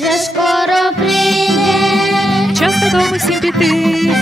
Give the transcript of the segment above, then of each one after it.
вже скоро прийде, Час додому всім піти.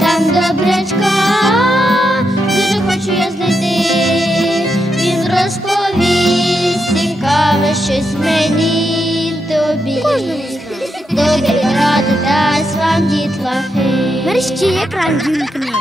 там добрячка, дуже хочу я знайти. Він розповість цікаве щось мені й тобі. Добрі ради дасть вам дітлахи. Мерщі екран вімкни.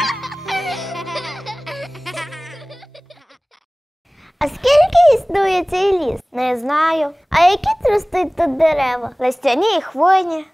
Скільки цей ліс? Не знаю. А які ростуть тут дерева? Листяні і хвойні.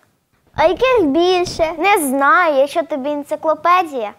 А яких більше? Не знаю, якщо тобі енциклопедія.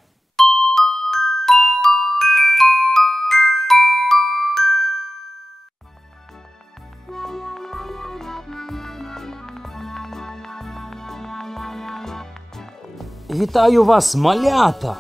Вітаю вас, малята!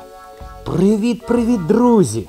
Привіт, привіт, друзі!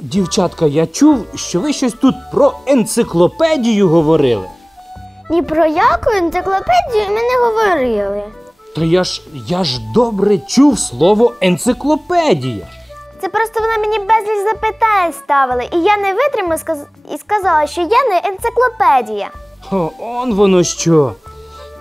Дівчатка, я чув, що ви щось тут про енциклопедію говорили. Ні про яку енциклопедію ми не говорили. Та я ж я ж добре чув слово енциклопедія. Це просто вона мені безліч запитань ставила, і я не витримала сказ- і сказала, що я не енциклопедія. О, он воно що.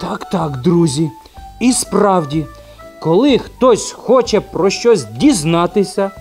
Так, так, друзі. І справді, коли хтось хоче про щось дізнатися,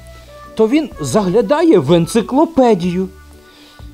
то він заглядає в енциклопедію.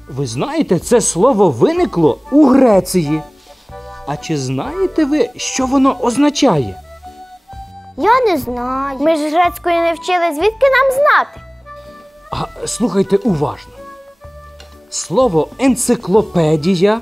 Ви знаєте, це слово виникло у Греції. А чи знаєте ви, що воно означає? Я не знаю. Ми ж грецької не вчили, звідки нам знати? А слухайте уважно. Слово енциклопедія,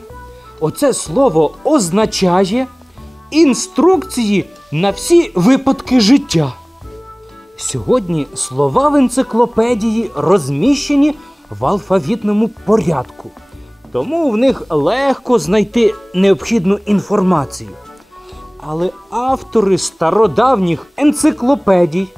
оце слово означає інструкції на всі випадки життя. Сьогодні слова в енциклопедії розміщені в алфавітному порядку, тому в них легко знайти необхідну інформацію. Але автори стародавніх енциклопедій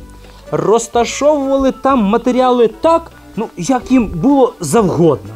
розташовували там матеріали так, ну, як їм було завгодно.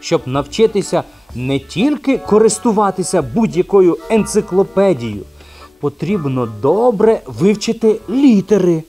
Щоб навчитися не тільки користуватися будь-якою енциклопедією, потрібно добре вивчити літери.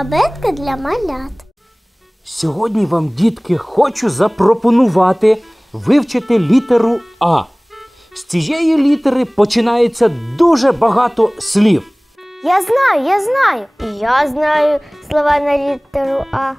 Абетка для малят. Сьогодні вам, дітки, хочу запропонувати вивчити літеру А. З цієї літери починається дуже багато слів. Я знаю, я знаю. І я знаю слова на літеру А.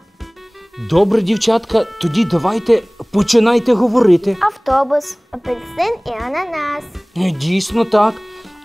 Добре, дівчатка, тоді давайте починайте говорити. Автобус, апельсин і ананас. Е, Дійсно так.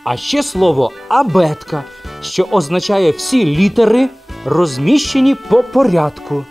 А ще слово абетка, що означає всі літери, розміщені по порядку.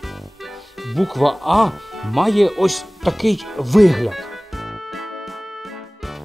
Буква А має ось такий вигляд.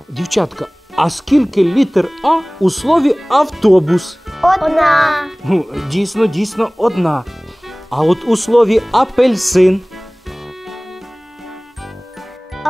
Дівчатка, а скільки літер А у слові автобус? Одна. Ну, дійсно, дійсно одна. А от у слові апельсин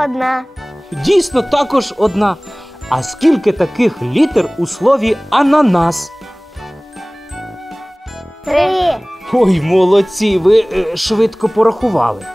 Одна. дійсно також одна. А скільки таких літер у слові ананас? Три. Ой, молодці, ви е, швидко порахували.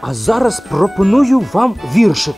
А зараз пропоную вам віршик.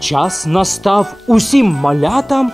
Час настав усім малятам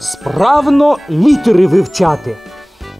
справно літери вивчати.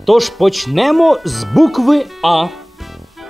Тож почнемо з букви А.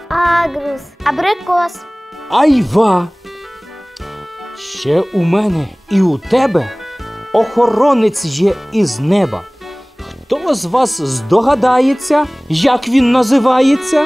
Агрус. Абрикос. Айва. Ще у мене і у тебе охоронець є із неба. Хто з вас здогадається, як він називається?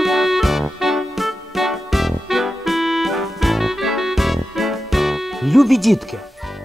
Любі дітки,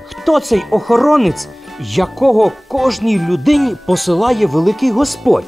хто цей охоронець, якого кожній людині посилає великий Господь?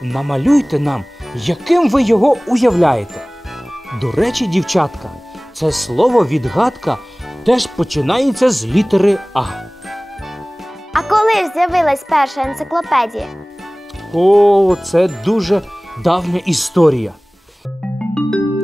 Намалюйте нам, яким ви його уявляєте. До речі, дівчатка, це слово відгадка теж починається з літери А. А коли ж з'явилась перша енциклопедія? О, це дуже давня історія.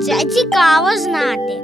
Це цікаво знати.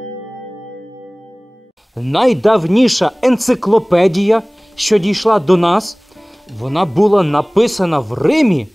Найдавніша енциклопедія, що дійшла до нас, вона була написана в Римі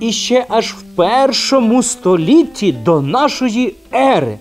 і ще аж в першому столітті до нашої ери,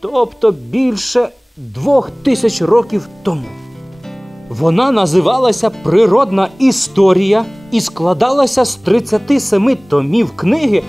тобто більше двох тисяч років тому. Вона називалася Природна історія і складалася з 37 томів книги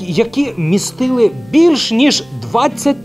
які, містили більш ніж 20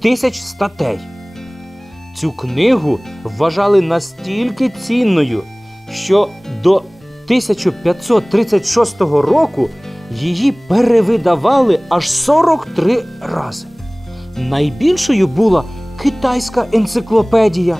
тисяч статей. Цю книгу вважали настільки цінною, що до 1536 року її перевидавали аж 43 рази. Найбільшою була китайська енциклопедія.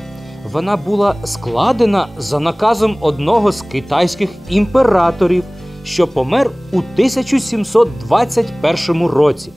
Вона була складена за наказом одного з китайських імператорів, що помер у 1721 році.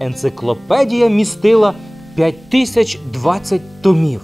Енциклопедія містила 5020 томів.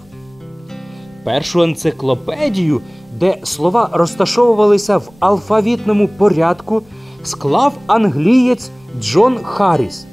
Першу енциклопедію, де слова розташовувалися в алфавітному порядку, склав англієць Джон Харріс.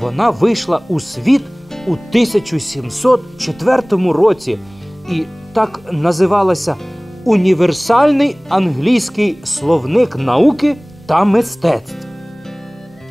Вона вийшла у світ у 1704 році і так називалася Універсальний англійський словник науки та мистецтв.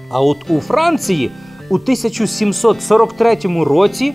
А от у Франції у 1743 році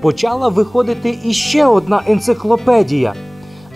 почала виходити іще одна енциклопедія,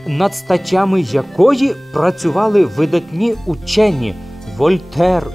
над статтями якої працювали видатні учені Вольтер,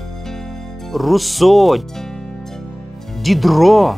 Руссо, Дідро.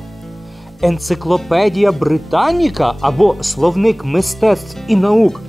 Енциклопедія Британіка або словник мистецтв і наук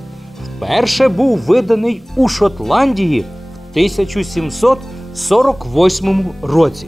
вперше був виданий у Шотландії в 1748 році.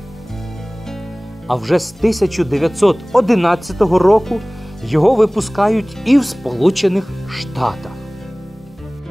А вже з 1911 року його випускають і в Сполучених Штатах.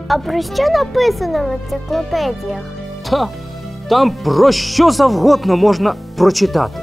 А про що написано в енциклопедіях? Та там про що завгодно можна прочитати.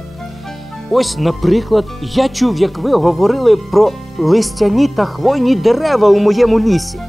Ось, наприклад, я чув, як ви говорили про листяні та хвойні дерева у моєму лісі.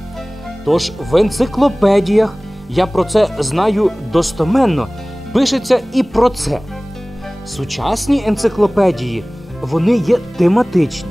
Тож в енциклопедіях я про це знаю достоменно, пишеться і про це. Сучасні енциклопедії вони є тематичні.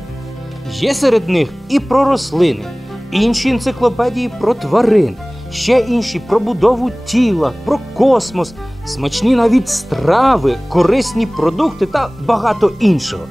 Є серед них і про рослини, інші енциклопедії про тварин, ще інші про будову тіла, про космос, смачні навіть страви, корисні продукти та багато іншого.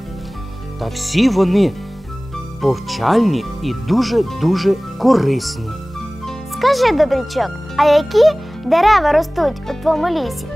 Та всі вони повчальні і дуже-дуже корисні. Скажи, добрячок, а які дерева ростуть у твоєму лісі?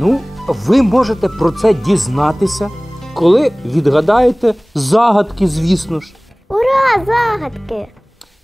Ну, ви можете про це дізнатися, коли відгадаєте загадки, звісно ж. Ура, загадки!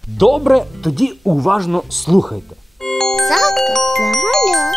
Добре, тоді уважно слухайте. Загадка для.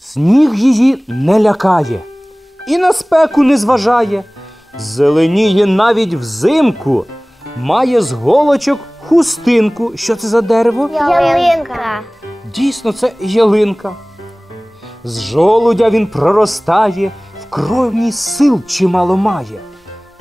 Сніг її не лякає і на спеку не зважає. Зеленіє навіть взимку, має з голочок хустинку. Що це за дерево? Ялинка. Дійсно, це ялинка. З жолудя він проростає, в кровні сил чимало має.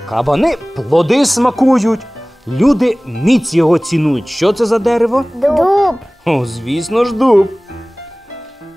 Кабани плоди смакують, люди міць його цінують. Що це за дерево? Дуб. О, звісно ж, дуб.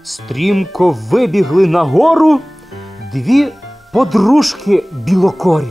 Стрімко вибігли на гору дві подружки білокорі.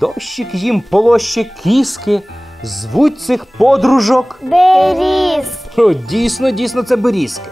Дощик їм полоще кіски, звуть цих подружок. Беріз. О, дійсно, дійсно, це берізки.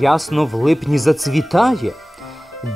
Рясно в липні зацвітає,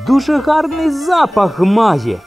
дуже гарний запах має,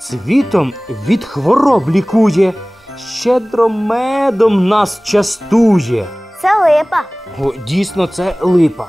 цвітом від хвороб лікує, щедро медом нас частує. Це липа. О, дійсно, це липа.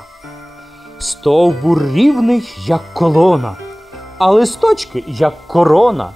Стовбур рівний, як колона, а листочки, як корона.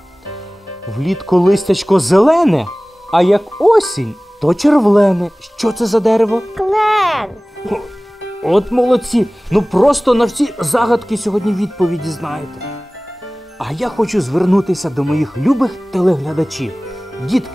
Влітку листячко зелене, а як осінь, то червлене. Що це за дерево? Клен. От молодці. Ну просто на всі загадки сьогодні відповіді знаєте. А я хочу звернутися до моїх любих телеглядачів. Дітки,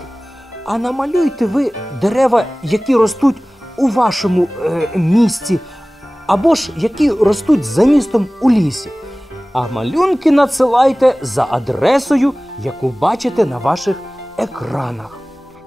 а намалюйте ви дерева, які ростуть у вашому е, місті, або ж які ростуть за містом у лісі. А малюнки надсилайте за адресою, яку бачите на ваших екранах.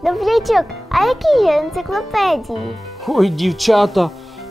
Добрячок, а які є енциклопедії? Ой, дівчата,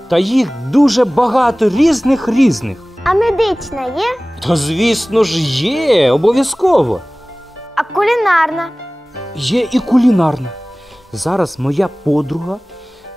та їх дуже багато різних різних. А медична є? Та звісно ж є, обов'язково. А кулінарна? Є і кулінарна. Зараз моя подруга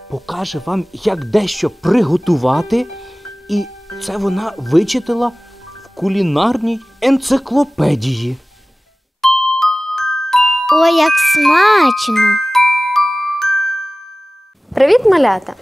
покаже вам, як дещо приготувати, і це вона вичитала в кулінарній енциклопедії. Ой, як смачно! Привіт, малята!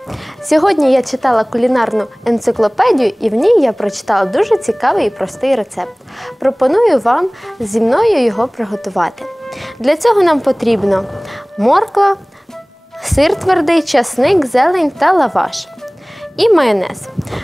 Сьогодні я читала кулінарну енциклопедію, і в ній я прочитала дуже цікавий і простий рецепт. Пропоную вам зі мною його приготувати. Для цього нам потрібно морква, сир твердий, часник, зелень та лаваш. І майонез.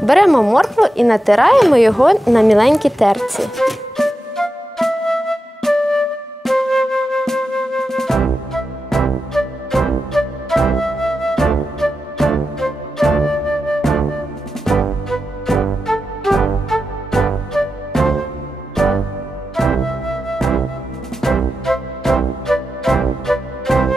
Беремо моркву і натираємо його на міленькій терці.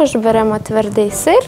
Також беремо твердий сир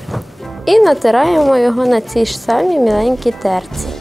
і натираємо його на цій ж самій міленькій терці.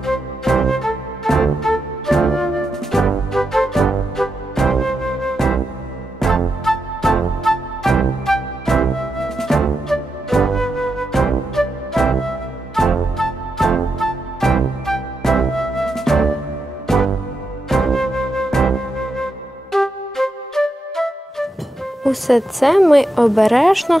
Усе це ми обережно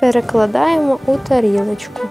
перекладаємо у тарілочку.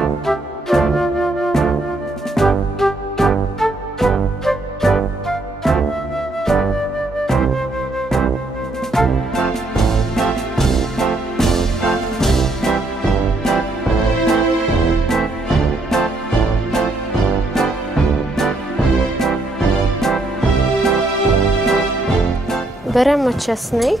Часник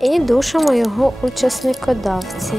і душимо його у часникодавці.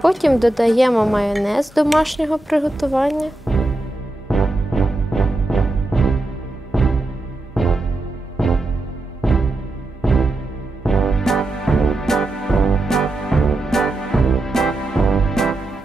Потім додаємо майонез домашнього приготування.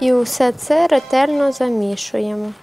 І усе це ретельно замішуємо.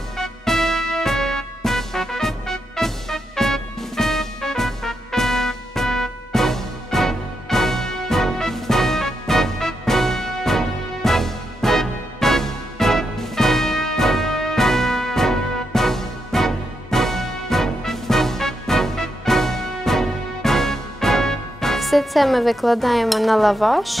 Все це ми викладаємо на лаваш.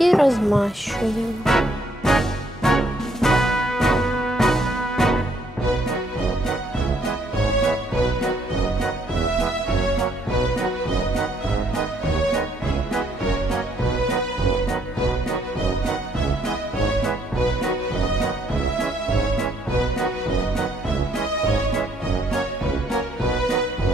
І розмащуємо.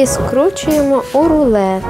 І скручуємо у рулет.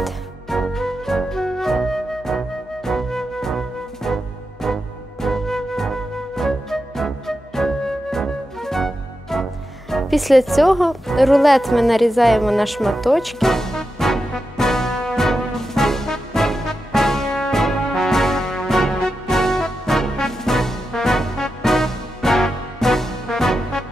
Після цього рулет ми нарізаємо на шматочки.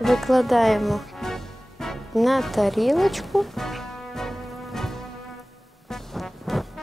Викладаємо на тарілочку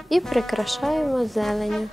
і прикрашаємо зеленю.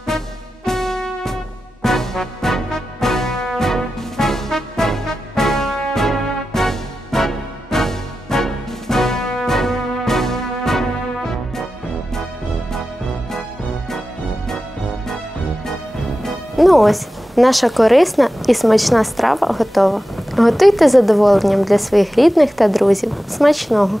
Ну ось, наша корисна і смачна страва готова. Готуйте задоволенням для своїх рідних та друзів. Смачного!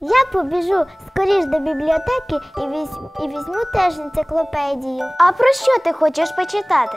Я побіжу скоріш до бібліотеки і, візьму, і візьму теж енциклопедію. А про що ти хочеш почитати?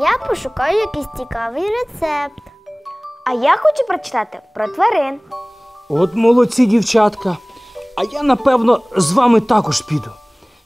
Я пошукаю якийсь цікавий рецепт. А я хочу прочитати про тварин. От молодці, дівчатка. А я, напевно, з вами також піду.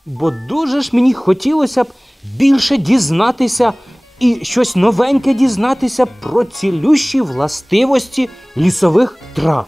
Бо дуже ж мені хотілося б більше дізнатися і щось новеньке дізнатися про цілющі властивості лісових трав.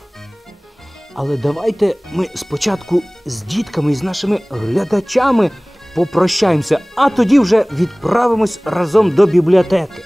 Але давайте ми спочатку з дітками і з нашими глядачами попрощаємося, а тоді вже відправимось разом до бібліотеки.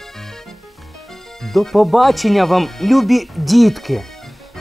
До побачення вам, любі дітки!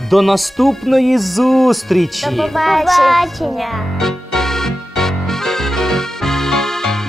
До наступної зустрічі! До побачення.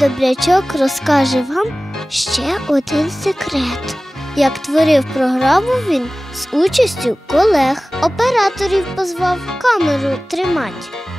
Добрячок розкаже вам ще один секрет. Як творив програму він з участю колег, операторів позвав камеру тримать